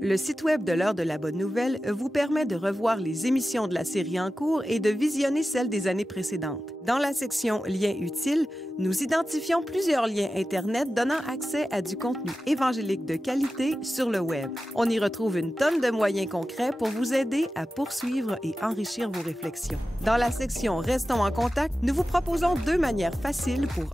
Le site web de l'heure de la bonne nouvelle vous permet de revoir les émissions de la série en cours et de visionner celles des années précédentes. Dans la section Liens utiles, nous identifions plusieurs liens Internet donnant accès à du contenu évangélique de qualité sur le web. On y retrouve une tonne de moyens concrets pour vous aider à poursuivre et enrichir vos réflexions. Dans la section Restons en contact, nous vous proposons deux manières faciles pour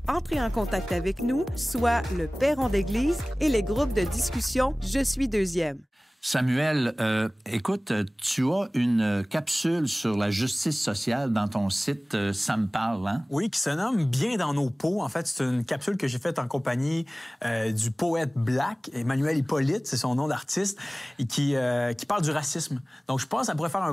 entrer en contact avec nous, soit le Perron d'Église et les groupes de discussion Je suis deuxième. Samuel, euh, écoute, tu as une capsule sur la justice sociale dans ton site euh, Ça me parle, hein? Oui, qui se nomme Bien dans nos peaux. En fait, c'est une capsule que j'ai faite en compagnie euh, du poète Black, Emmanuel Hippolyte, c'est son nom d'artiste, et qui, qui parle du racisme. Donc, je pense que ça pourrait faire un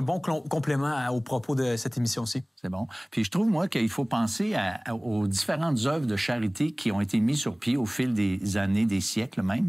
bon complément au propos de cette émission-ci. C'est bon. Puis je trouve, moi, qu'il faut penser aux différentes œuvres de charité qui ont été mises sur pied au fil des années, des siècles même,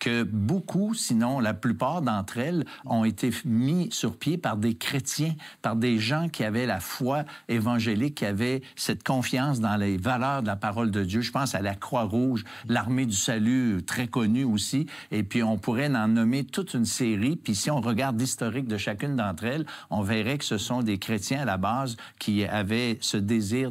que beaucoup, sinon la plupart d'entre elles ont été mis sur pied par des chrétiens, par des gens qui avaient la foi évangélique, qui avaient cette confiance dans les valeurs de la parole de Dieu. Je pense à la Croix-Rouge, l'armée du salut, très connue aussi. Et puis, on pourrait en nommer toute une série. Puis, si on regarde l'historique de chacune d'entre elles, on verrait que ce sont des chrétiens à la base qui avaient ce désir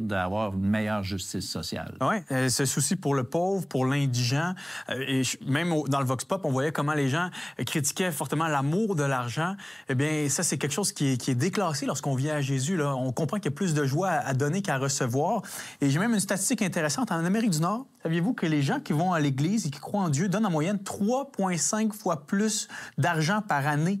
d'avoir une meilleure justice sociale. Oui, euh, ce souci pour le pauvre, pour l'indigent. Euh, et même dans le Vox Pop, on voyait comment les gens critiquaient fortement l'amour de l'argent, eh bien, ça, c'est quelque chose qui est, déclassé lorsqu'on vient à Jésus. Là. On comprend qu'il y a plus de joie à donner qu'à recevoir. Et j'ai même une statistique intéressante. En Amérique du Nord, saviez-vous que les gens qui vont à l'Église et qui croient en Dieu donnent en moyenne 3,5 fois plus d'argent par année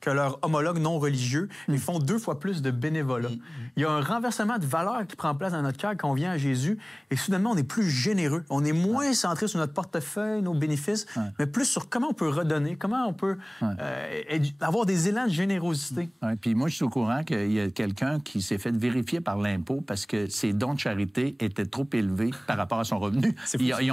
que leurs homologues non religieux. Ils mm. font deux fois plus de bénévolat? Mm, mm. Il y a un renversement de valeur qui prend place dans notre cœur quand on vient à Jésus et soudainement, on est plus généreux. On est moins centré sur notre portefeuille, nos bénéfices, mais plus sur comment on peut redonner, comment on peut euh, avoir des élans de générosité. Puis moi, je suis au courant qu'il y a quelqu'un qui s'est fait vérifier par l'impôt parce que ses dons de charité étaient trop élevés par rapport à son revenu. Ils, ils,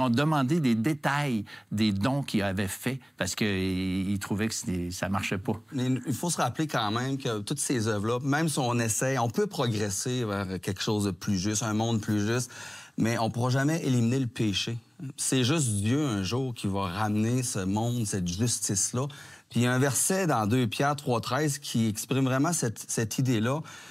ont demandé des détails des dons qu'il avait faits parce qu'ils trouvaient que ça marchait pas il faut se rappeler quand même que toutes ces œuvres-là, même si on essaie, on peut progresser vers quelque chose de plus juste, un monde plus juste, mais on ne pourra jamais éliminer le péché. C'est juste Dieu un jour qui va ramener ce monde, cette justice-là. Puis il y a un verset dans 2 Pierre 3,13 qui exprime vraiment cette, cette idée-là,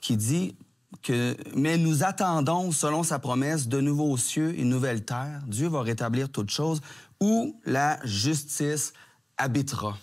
qui dit que, mais nous attendons, selon sa promesse, de nouveaux cieux et une nouvelle terre. Dieu va rétablir toutes choses où la justice habitera.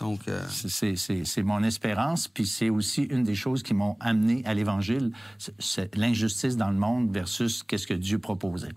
Donc, euh, c'est mon espérance, puis c'est aussi une des choses qui m'ont amené à l'Évangile, c'est l'injustice dans le monde versus qu'est-ce que Dieu proposait.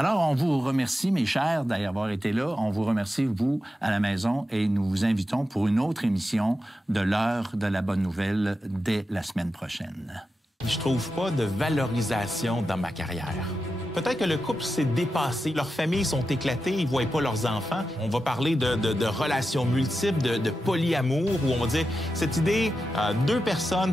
Alors, on vous remercie, mes chers, d'avoir été là. On vous remercie, vous, à la maison, et nous vous invitons pour une autre émission de l'heure de la bonne nouvelle dès la semaine prochaine. Je trouve pas de valorisation dans ma carrière. Peut-être que le couple s'est dépassé, leurs familles sont éclatées, ils ne voient pas leurs enfants. On va parler de, relations multiples, de, polyamour, où on va dire cette idée, euh, deux personnes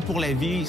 pour la vie,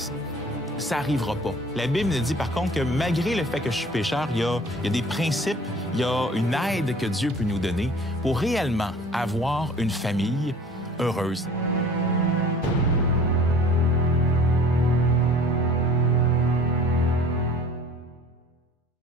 ça n'arrivera pas. La Bible nous dit par contre que malgré le fait que je suis pécheur, il y a, il y a des principes, il y a une aide que Dieu peut nous donner pour réellement avoir une famille heureuse.